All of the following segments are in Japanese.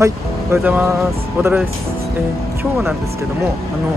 はい、おはようございます。小田です。えー今日なんですけども、あの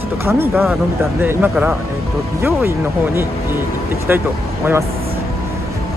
ちょっと髪が伸びたんで、今から、えー、と美容院の方に、えー行っていきたいと思います。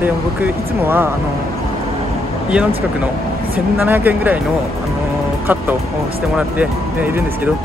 で、僕いつもはあの家の近くの1700円ぐらいの、あのカットをしてもらって、えーいるんですけど、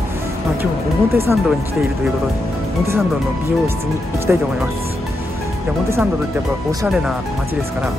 まあ、今日表参道に来ているということで、表参道の美容室に行きたいと思います。で表参道ってやっぱおしゃれな街ですから。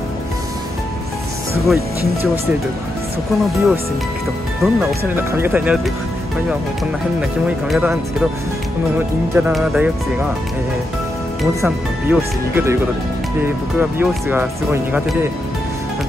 すごい緊張しているというかそこの美容室に行くとどんなおしゃれな髪型になるというか、まあ、今はもうこんな変なキモい髪型なんですけどこの陰キャな大学生が、えー、表参道の美容室に行くということでで僕は美容室がすごい苦手で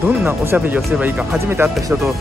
どんなおしゃべりをすればいいか初めて会った人と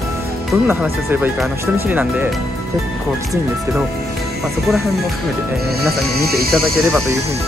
どんな話をすればいいかあの人見知りなんで結構きついんですけど、まあ、そこら辺も含めて、えー皆さんに見ていただければというふうに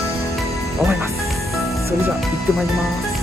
思います。それじゃあ行ってまいります。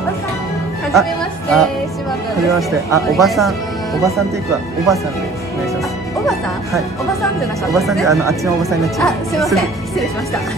はじめまして、あ柴田。はじめましてあおばさんおばさんっていうかおばさんでお願いしますおばさん？はいおばさんじゃなかったおばさんであね。のあっちのおばさんになっちゃうあ、すいません、失礼しました。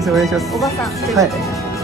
先生お願いしますおばさん。はい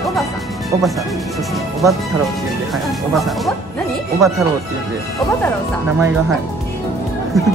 おばさん。おばさんそうですねおば太郎っていうんではいおばさんおば、何？おば太郎っていうんでおば太郎さん。名前がはい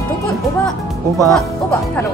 どこ、おば？おばおば太郎？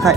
はい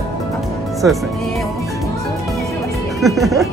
そうですねええー、面白い。面白いですね。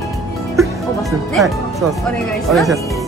おばさんね。はいそうですお願いします。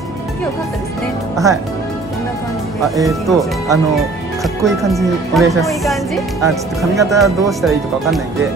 今日カットですね。あはいこんな感じで。あえー、とあのかっこいい感じにお願いしまかっこいい感すじ？あちょっと髪型どうしたらいいとかわかんないんで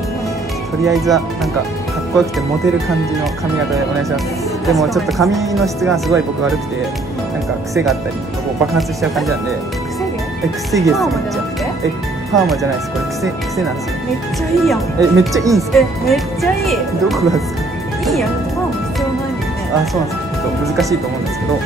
とりあえずはなんかかっこよくてモテる感じの髪型でお願いしますでもちょっと髪の質がすごい僕悪くてなんか癖があったりとかこう爆発しちゃう感じなんで癖毛。え癖毛ですパーマめっちゃじゃなくて？えパーマじゃないですこれ癖癖なんですよめっちゃいいやん。えめっちゃいいんすか？え、めっちゃいい。どこがですか？いいやん。パーマ必要ないもんね。あそうなんですちょっと難しいと思うんですけど。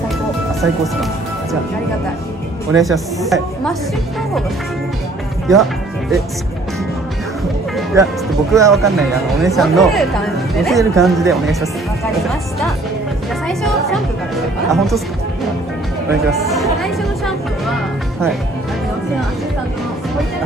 最高。あ最高っすか？じゃありがたい。あお願いしますはいマッシュった方が。いやえす いやちょっと僕はわかんないあのお姉さんのモテる感じでモテね。る感じでお願いしますわかりました。じゃあ最初シャンプーからしようかあな。本当ですか？お願いします最初のシャンプーははいあのうちのアシスタントの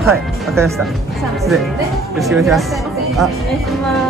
はいわかりましたシャンプー失礼よで。ろしくお願いしますあ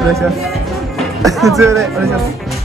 お願いします。お願いします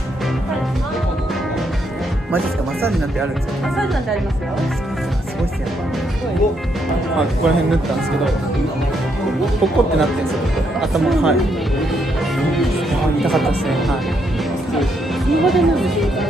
マジですか？マッサージなんてあるんですか？マッサージなんてありますよ。すごいっすねまあここら辺縫ったんですけどポコってなってるんですよ。頭はい。痛かったですね。はい。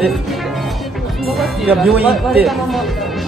えいや病院行って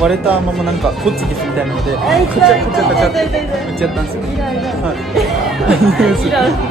割れたままなんかホッチキスみたいなのでこちゃこちゃこちゃって打っちゃったんですよ。はい。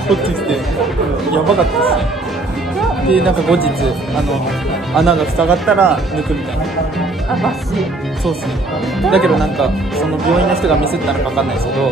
ホッチキスでやばかったですねでなんか後日あの穴が塞がったら抜くみたいな。あ、バッシ。そうですね。だけどなんかその病院の人がミスったのか分かんないですけどホ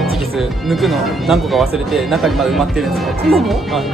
ッチキス抜くの何個か忘れて中にまだ埋まってるんですよ。今も？はい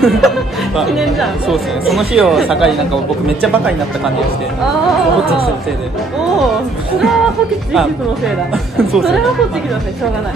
まあ記念じゃん。そうですね。その日を境になんか僕めっちゃバカになった感じがしてホあッチキスのせいで。おお、それはホッチキスのせいだ。そうそうれはホッチキスのせい、しょうがない。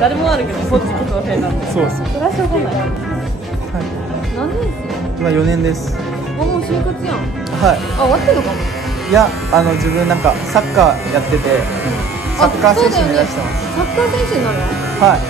誰も悪くない、ホッチキスのせいなんで。そうですそれはしょうがない。はい何年生？今4年です。あ、もう就活やん。はい。あ、終わってんのかも。いやあの自分なんかサッカーやっててサッカー選手目指してます。サッカー選手になる？のはい。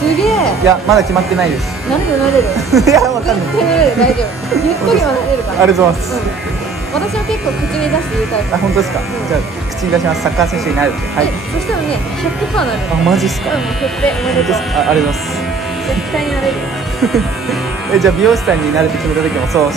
すげえ。いやまだ決まってないです。なれるなれる？いやわかんない。大丈夫。ゆっくりはなれるから。ありがとうございます。うん、私は結構口に出して言うタイプ。あ本当ですか？じゃあ口に出します。サッカー選手になるって。はい。えそしたらね100%なる。あマジっすか？うんもう決定。おめでとう。あありがとうございます。絶対になれるよ えじゃあ美容師さんになるって決めた時もそう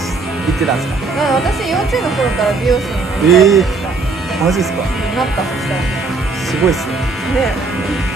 言ってたんですか？まあ私幼稚園の頃から美容師になりたいと思ってマジですか？たなったそしたら。すごいっすね。ね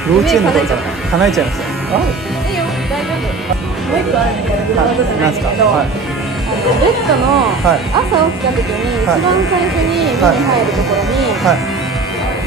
幼稚園の頃から夢叶えちゃいました。いい。よ大丈夫もう一個あるんだけどない。んだけど、なんあのベッドのはい。朝起きた時に一はい。番最初に目に入るところにはい。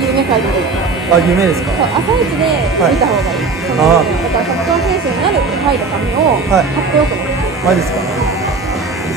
夢書いてるあ夢ですか？そう朝一で見た方がいい、そのあ夢だからサッカー選手になるって書いた紙をはい。貼っておくの、マジですか？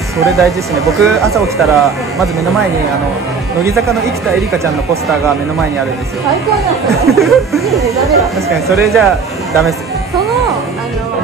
それ大事ですね。僕朝起きたらまず目の前にあの乃木坂の生田絵梨花ちゃんのポスターが目の前にあるんですよ。最高じゃん確かにそれじゃダメですそのあの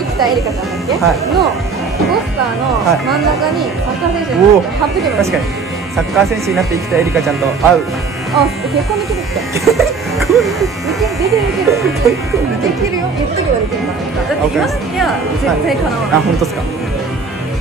生田絵梨花ちゃんだっけ、はい。のポスターのはい。真ん中にサッカー選手おおに貼っとけばいい。確かにサッカー選手になって生きたエリカちゃんと。会う。あ結婚できるって。結婚できる。できるできるできるよ。言っとけばできるからだって言わなきゃ絶対叶わない、あ本当ですか。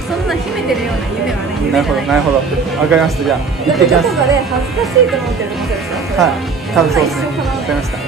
そんな秘めてるような夢はね夢なるほどないなるほど。わかりました。じゃあ行だってきます。どこかで恥ずかしいと思ってることでしょ。はい。多分そうですね。わかりました。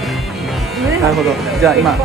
なるほど。じゃあ今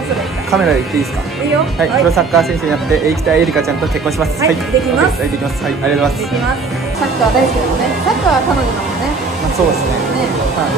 カメラで行っていいですか？いいよ。はい、プロサッカー選手になって生きたエリカちゃんと結婚します。はい。できます。はいできます。はい。ありがとうございできますサッカー大好きだもんね。サッカーは彼女だもんね。まあそうですね。ねはい。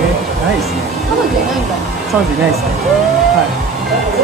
えないですね。彼女いないんだ。彼女いないですね。はい。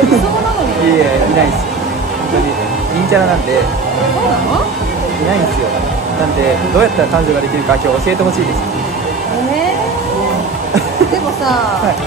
理想なのに。いやいやいないです。よ本当に陰キャラなんで。いそうなの？ないんですよ。なんでどうやったら彼女ができるか今日教えてほしいです。えー、でもさ、はい。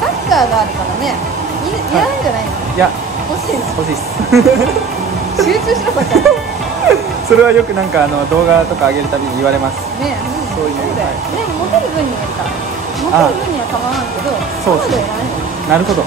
サッカーがあるからねいいらないんじゃないの？いや。欲しいの？欲しいっす。集中しろサッカーそれはよくなんかあの動画とか上げるたびに言われます。ねそういうだよ。でもモテる分にはいいからモテる分には構わんけどそうですね。なるほど。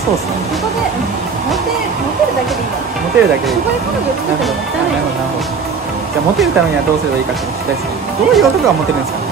そうですね。ここでうん。モテモテるだけでいいんだモテるだけでいい。ここで彼女を作ったい。ないなるほど。じゃあモテるためにはどうすればいいかって聞きたいですねどういう男がモテるんですか？ね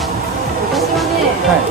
私はねはい。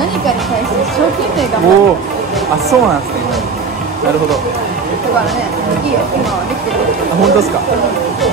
何かに対して一生懸命頑おお張るあそうなんですねなるほど。あだからねいいよ今はできてる。本当ですか？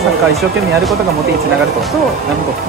サッカー一生懸命やることがモテにつながると。そう。なるほど。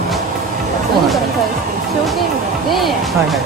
何かに対して一生懸命ではいはい。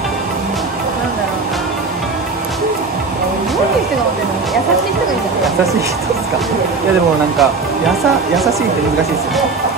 なんだろうな。どういう人がモテるの優しい人がいいんじゃない優しい人ですか？いやでもなんかやさ優しいって難しいですよね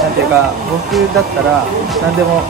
なんていうか僕だったら何でも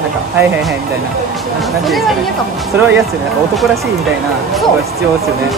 なんかはいはいはいみたいな。ななんていうんですかね。それは嫌かもそれは嫌っすよね男らしいみたいなのが必要ですよね。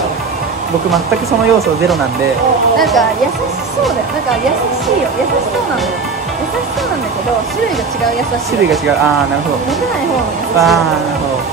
僕全くその要素ゼロなんで。なんか優しそうだよ。なんか優しいよ。優しそうなんだよ。優しそうなんだけど種類が違う優しい。種類が違う。ああなるほど。モテない方の優しい。ああなるほど。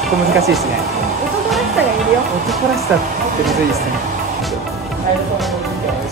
そこ難しいですね。男らしさがいるよ。男らしさってむずいですね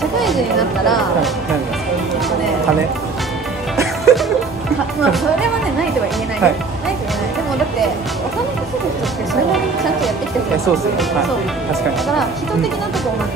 社会人になったらはい何ですねか金はまあそれはねないとは言えないよ、はい。ないとは言えない。でもだってお金稼ぐ人ってそれなりにちゃんとやってきた人いやそうですよねはい。そう。確かに。だから人的なところも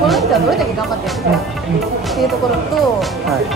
この人はどれだけ頑張ってやってたかっていうところとはい。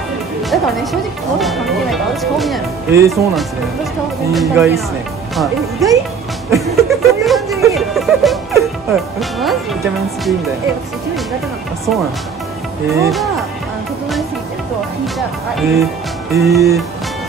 だからね正直顔とか関係ないから私顔見ないの。えー、そうなんですね。私顔意外っすね。はい。え意外？そういう感じに見える？はい。マジ？イケメン好きみたいな。え私一応苦手なの。あそうなんですかえがあの整いすぎてると引いちゃうあえー、えー、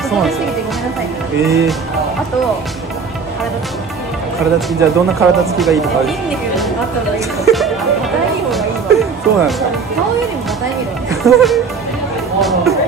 整いす。ぎてごめんなさいえー、あと体つき。体つきじゃあどんな体つきがいいとか。ある筋肉があった方がいいか。もしれない。硬い方がいいわ。そうなんですか。顔よりも硬いみたいな。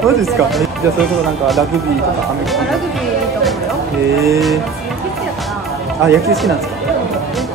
マジですか。えじゃあそれこそなんかラグビーとかアメフトラグビーいいと思うよ。えー、あ野球好きなんですか？野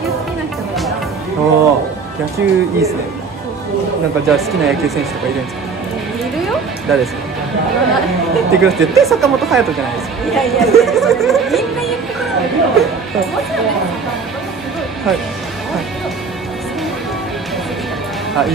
球好きな人がいたあ野球いいですねなんかじゃあ好きな野球選手とかいるんですか？いるよ。誰ですか？ってくだ坂本勇人じゃないですか。いやいやいや、みんな言ってくれる。けど、もちろんね、はい。あい。い。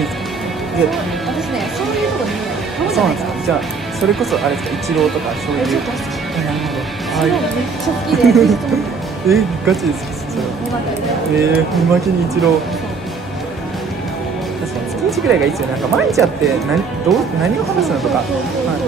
ですか私ね、そういうとこ見なそうなんですか。じゃあそれこそあれですか。イチローとかそういう。えちょっと好き。えなるほどあそうい。えガチですそれは。目まで。えー、見負けにイチロー月1ぐらいがいいですよね。なんか毎日会って何どう何を話すのとか、はい。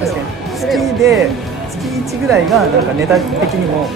確かに月で月1ぐらいがなんかネタ的にも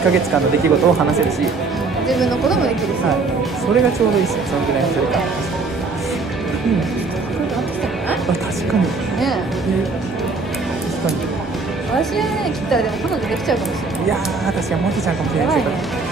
1ヶ月間の出来事を話せるし、自分のこともできるし。はい、それがちょうどいいですよ。そのぐらいの距離感。うん。確かに。ねえ。ー確かに私はね、切ったらでも彼女できちゃうかもしれない。いやー確かにモテちゃうかもしれないね。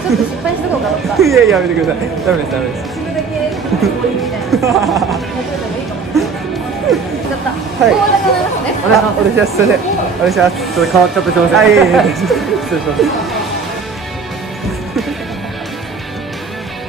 ちょっと失敗しとこうかどっか。いやいややめてくださいダメですダメです一部だけみたいな。やっといた方がいいかもしれない。だった。はいこうだからますね。あお願いしますすいませんお願いしますそれ変わっちゃってすいません。はいいやいやいや失礼します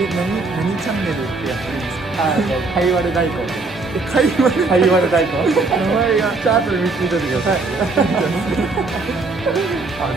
え何何チャンネルってやってるんですか？あの、かいわれ大根。え会話かいわれ大根？名前が、じゃあ後で見つけといてください。あ、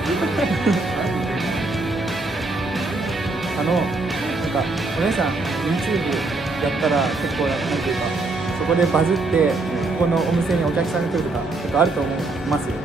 ずっと。あの、なんか、お姉さん、YouTube やったら結構なんていうか、そこでバズって、ここのお店にお客さんが来るとか、結構あると思いますよ。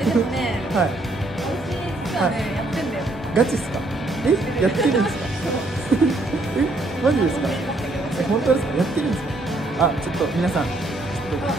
えでもね、はい。私実はね、やってんだよ。ガチっすか？えやってるんですか？えマジですか？え本当ですか？やってるんですか？あちょっと皆さん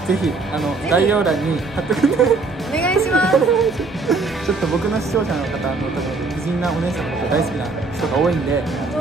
ぜひあの概要欄に貼っとくんでお願いします。ちょっと僕の視聴者の方あの多分美人なお姉さんのこと大好きな人が多いんで、はい、じ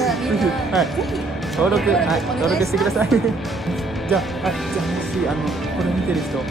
ゃあみんな、はい。ぜひ。登録、はい、登録してください。じゃあ、はい、じゃあもしあのこれ見てる人、こ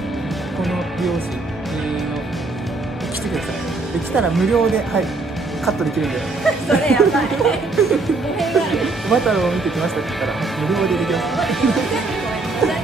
の美容師、えー、来てください。で来たら無料で、はい、カットできるんで、それやばい語弊があるバタロを見てきましたって言ったら無料でできます。んごめんなさい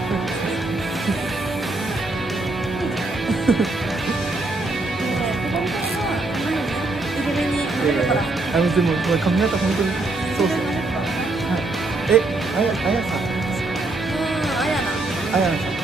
ねえここは前にイケメンになれるからあのでもこれ髪型本当にそう。はい。え、あやあやさん。うん、あやな。あやなさん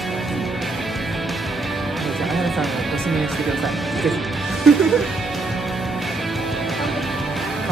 ああやなさんをご指名してください。ぜひ。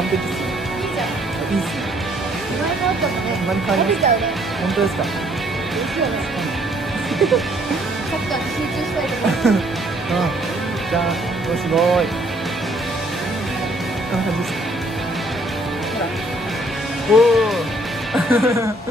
完璧ですね。いいじゃん。あいいっすね。生まれ変わったね。生まれ変わりね。本当ですか？ですよね。サッカーに集中したいと思います。うん。じゃあ、おすごい。こんな感じですか。お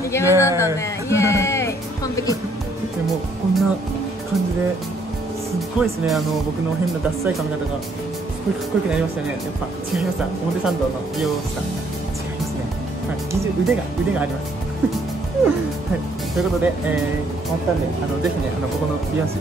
お。イケメンなんだね。イエーイ。完璧。でもこんな感じですっごいですねあの僕の変なダッサい髪型がすごいかっこよくなりましたね。やっぱ違いました表参道の美容師さん違いますね。はい。技術腕が腕があります。はい。ということで、えー、終わったんであのぜひねあのここの美容師行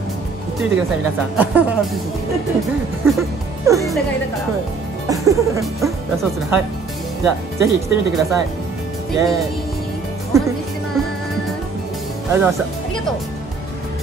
ってみてください皆さん。高いだから。はいじゃあそうですね。はい。じゃあぜひ来てみてください。イエーイお待ちしてます。ありがとうございました。ありがとう。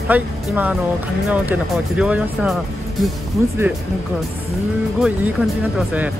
はい、今あの髪の毛の方切り終わりました。ねマジでなんかすごいいい感じになってますね。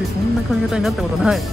えこんな髪型になったことない。ね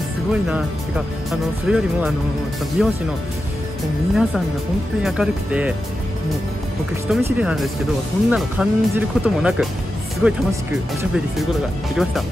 すごいな。てかあのそれよりもあの美容師のもう皆さんが本当に明るくて、もう僕人見知りなんですけどそんなの感じることもなくすごい楽しくおしゃべりすることができました。は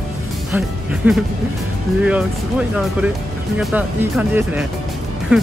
い。いやすごいなこれ髪型いい感じですね。ちょっ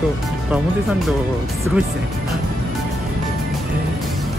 とやっぱ表参道すごいですね。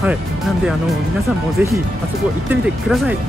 はい、なんであの皆さんもぜひあそこ行ってみてください。は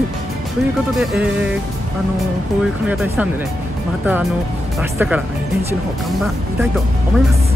い、ということで、えーあのこういう髪型にしたんでね、またあの明日からえ練習の方頑張りたいと思います。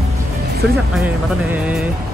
それじゃあ、えーまたねー